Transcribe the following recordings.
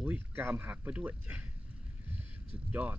อุ้ยกามหักไปด้วย สุดยอด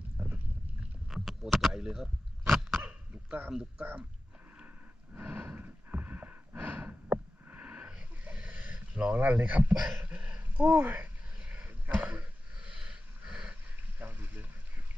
โคตรใหญ่เลยครับ ดูกล้ามดูกล้าม ร้องลั่นเลยครับ โอ้ย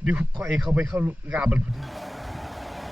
ดิวก้อยเข้าไปเข้ากามันพอดี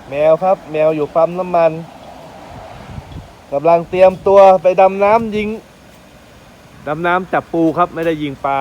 แมวครับ แมวอยู่ปั๊มน้ำมันกำลังเตรียมตัวไปดำน้ำยิง ดำน้ำจับปูครับ ไม่ได้ยิงปลา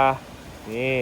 นี่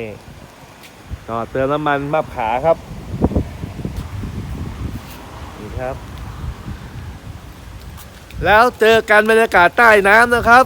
ต่อเติมน้ำมันมาผาครับ นี่ครับ แล้วเจอกันบรรยากาศใต้น้ำนะครับ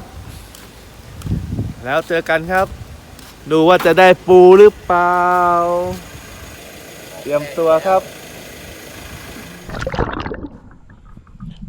แล้วเจอกันครับ ดูว่าจะได้ปูหรือเปล่า เตรียมตัวครับ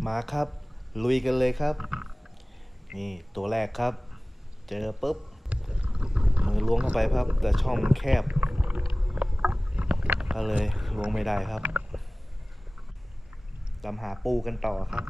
มาครับ ลุยกันเลยครับ นี่ตัวแรกครับ เจอปุ๊บ ล้วงเข้าไปครับ แต่ช่องแคบ ก็เลยล้วงไม่ได้ครับตามหาปูกันต่อครับ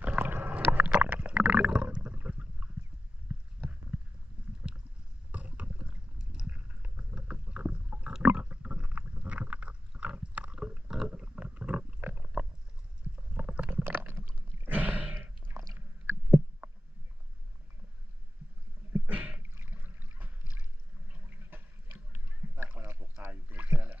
ลากมาเราตกตายอยู่เพียงแค่นั้นแหละ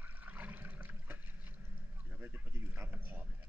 เดี๋ยวก็จะก็จะอยู่ตามขอบๆเนี่ย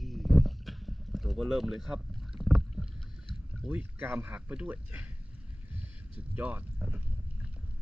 นี่ ตัวก็ เริ่มเลยครับอุ้ยกรามหักไปด้วย สุดยอด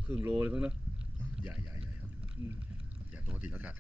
ครึ่งโลเลยมั้งเนอะใหญ่ใหญ่ใหญ่ครับอืมใหญ่ปกติแล้วกัน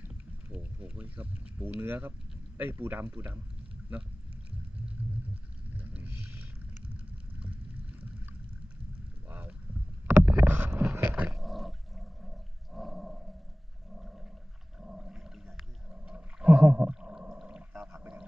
โอ้โหครับ ปูเนื้อครับ เอ้ยปูดำปูดำเนอะว้าว ตาผักไปเนี่ย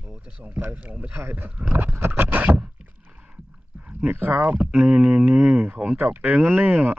โอ้ จะส่งไปส่งไม่ได้นี่ครับ นี่นี่นี่ผมจับเองนะเนี่ย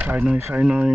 ใส่หน่อยใส่หน่อย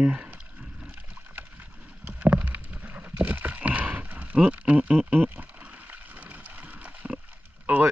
อืออืออืออือโอ้ย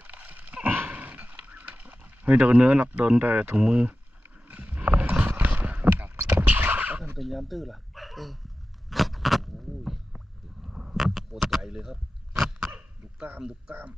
ไม่โดนเนื้อหนักโดนแต่ถุงมือแล้วทำเป็นยามตื้อล่ะเออโอ้ยโคตรใหญ่เลยครับดู กล้ามดูกล้าม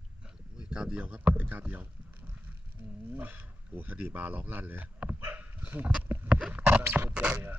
โอ้ยก้าวเดียวครับไอ้ก้าวเดียวอืมโอ้ถ้าดีบาร์ร้องลั่นเลยกล้ามโคตรใหญ่อะ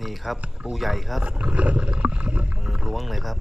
นี่ครับปูใหญ่ครับ มือล้วงเลยครับ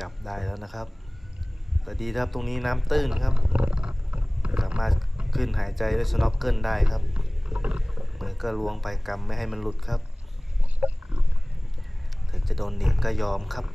จับได้แล้วนะครับ แต่ดีครับตรงนี้น้ำตื้นครับ สามารถขึ้นหายใจด้วยสโนว์เกิลได้ครับมือก็ล้วงไปกำไม่ให้มันหลุดครับ ถึงจะโดนหนีบก็ยอมครับ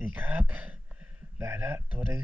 ดี ครับ ได้แล้วตัวหนึง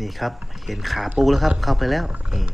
นี่ครับ เห็นขาปูแล้วครับ เข้าไปแล้วนี่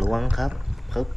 ล้วงครับปึ๊บ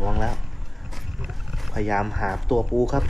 ล้วงแล้ว พยายามหาตัวปูครับ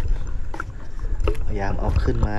พยายามเอาขึ้นมา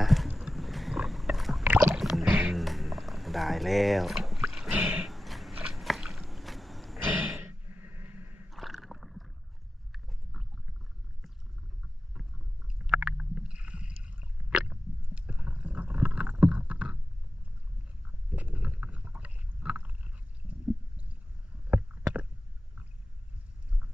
ได้แล้ว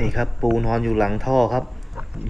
นี่ครับ ปูนอนอยู่หลังท่อครับ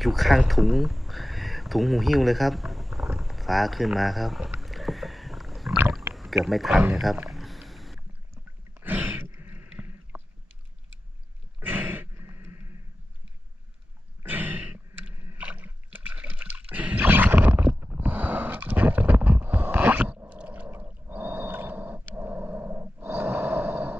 อยู่ข้างถุง ถุงหูหิ้วเลยครับ ฟ้าขึ้นมาครับ เกือบไม่ทันเลยครับ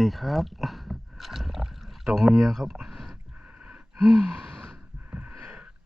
นี่ครับตัวเมียครับ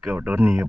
เกือบโดนหนีบ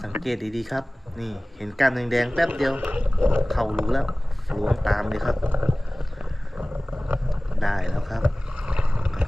สัง เกตดีๆครับ นี่เห็นก้านแดงๆแป๊บเดียว เข่ารู้แล้วล้วงตามเลยครับ ได้แล้วครับ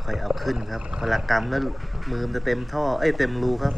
ค่อยๆเอาขึ้นครับเวลากำแล้วมือมันจะเต็มท่อเอ้ยเต็มรูครับ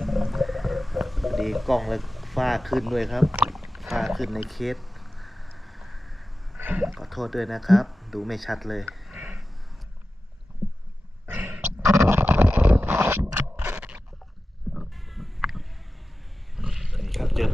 ดีกล้องเลยฟาขึ้นด้วยครับฟาขึ้นในเคสขอโทษด้วยนะครับ ดูไม่ชัดเลย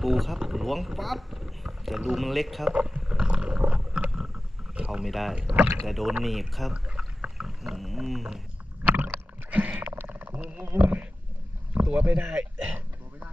นี่ ครับเจอปูครับล้วงปั๊บแต่รูมันเล็กครับ เข้าไม่ได้ แต่โดนหนีบครับอืมตัวไม่ได้ ตัวไม่ได้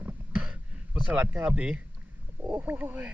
มุสลัดกราบดีโอ้ย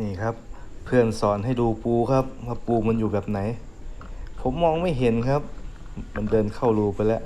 นี่ครับ เพื่อนสอนให้ดูปูครับว่าปูมันอยู่แบบไหน ผมมองไม่เห็นครับ มันเดินเข้ารูไปแล้ว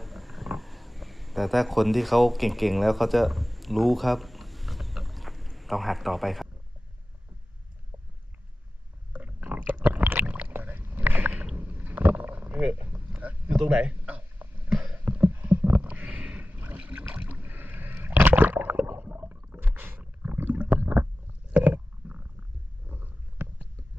แต่ถ้าคนที่เขาเก่งๆแล้วเขาจะรู้ครับ ต้องหัดต่อไปครับ อยู่ตรงไหน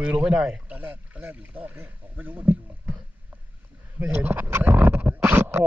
มือลงไม่ได้ ตอนแรกตอนแรกอยู่นอกเนี่ยผมไม่รู้ว่ามีรูไม่เห็นโอ้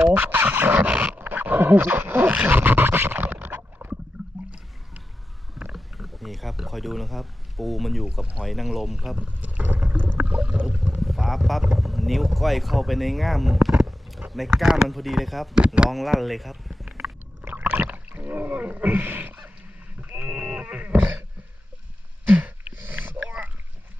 นี่ครับ คอยดูนะครับ ปูมันอยู่กับหอยนางรมครับปึ๊บฟ้าปั๊บนิ้วก้อยเข้าไปในง่าม ในก้ามมันพอดีเลยครับร้องลั่นเลยครับ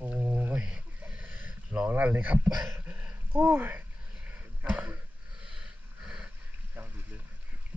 โอ้ยร้องลั่ นเลยครับ โอ้ยดกล้ามหลุดเลย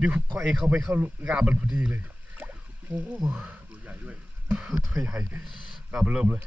นิ้วก้อยเข้าไปเข้าง่ามมันพอดีเลย โอ้ตัวใหญ่ด้วย ตัวใหญ่ง่ามมันเริ่มเลย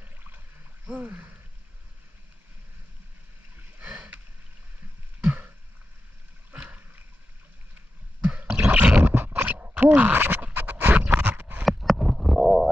โอ้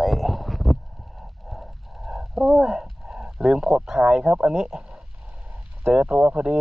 ย โอ้ย ลืมกดถ่ายครับอันนี้ เจอตัวพอดี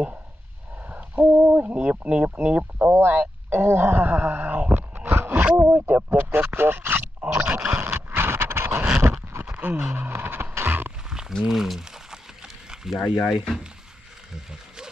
โอ้ยหนีบหนีบหนีบโอ้ยเอ้ยโอ้ยเจ็บเจ็บเจ็บเจ็บอืมนี่ใหญ่ใหญ่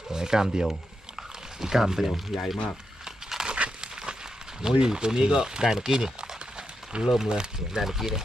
หอยกล้ามเดียว อีกกล้ามเดียวใหญ่มากโอ้ยตัวนี้ก็ได้เมื่อกี้นี่เริ่มเลยเนี่ยได้เมื่อกี้เนี่ย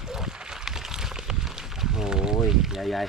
โอ้ยใหญ่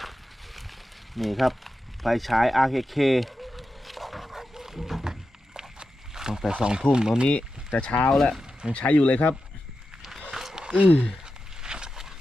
ๆนี่ครับ ไฟฉาย RKK ตั้งแต่สองทุ่มตอนนี้จะเช้าแล้ว ยังใช้อยู่เลยครับ อือ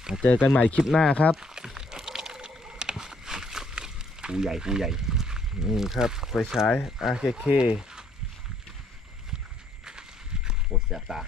มาเจอกันใหม่คลิปหน้าครับปูใหญ่ปูใหญ่ นี่ครับ ไฟฉาย RKK โคตรแสบตา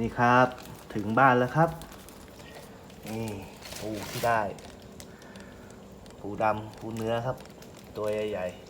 นี่ครับถึงบ้านแล้วครับ นี่ปูที่ได้ ปูดำปูเนื้อครับ ตัวใหญ่ๆ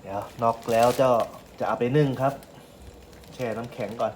เดี๋ยวนอกแล้วจ้าจะเอาไปนึ่งครับ แช่น้ำแข็งก่อน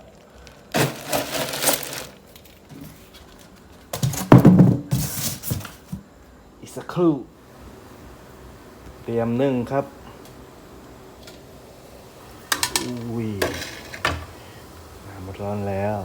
อีกสักครู่ เตรียมนึ่งครับ อุ้ยน้ำมันร้อนแล้ว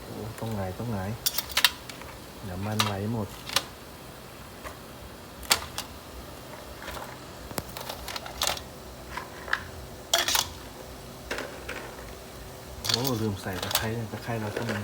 โอ้ตรงไหนตรงไหน เดี๋ยวมันไหลหมด โอ้ลืมใส่ตะไคร้เนี่ยตะไคร้เราก็มี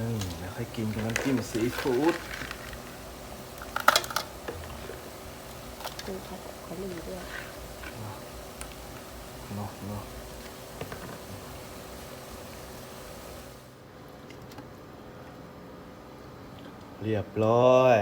นึ่งแล้วค่อยกินกับน้ำจิ้มซีฟู้ด คือเขาเขามีด้วยเนาะเนาะเรียบร้อย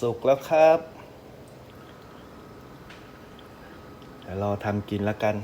สุกแล้วครับเดี๋ยวเราทำกินแล้วกัน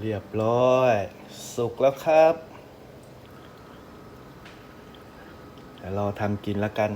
เรียบร้อย สุกแล้วครับ เดี๋ยวเราทำกินแล้วกัน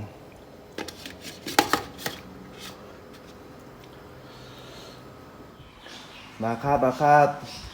มาครับมาครับ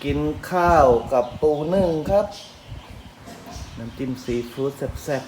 กินข้าวกับปูนึ่งครับ น้ำจิ้มซีฟู้ดแซ่บ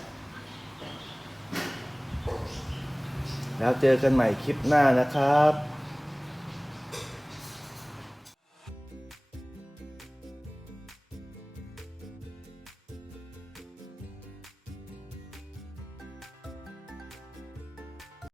ๆ แล้วเจอกันใหม่คลิปหน้านะครับ